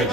You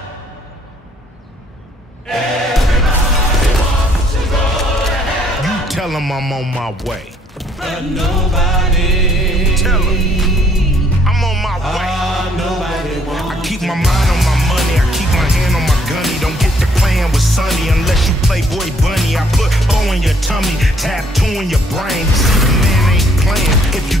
tell them I'm on my way. But nobody. Tell them I'm on my way. Nobody wants. I keep my mind on my money. I keep my hand on my gunny. Don't get to playing with Sonny unless you play boy bunny. I put bow in your tummy, tattoo in your brain. See the man ain't playing. If you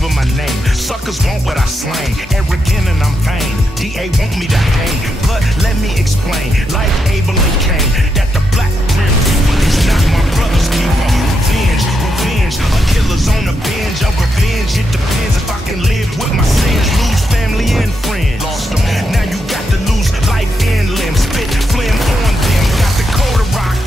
whisper my name. Suckers want what I slain. Arrogant and I'm vain. DA want me to hang, but let me explain. Like Abel and Cain, that the black grim reaper is not my brother's keeper. Revenge, revenge, a killer's on the binge of revenge. It depends if I can live with my sins, lose family and friends. Lost them all. Now you got to lose life and limb, spit phlegm on them. Got the code to rock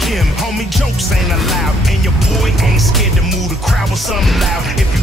him. Homie, jokes ain't allowed, and your boy ain't scared to move the crowd with something loud. If you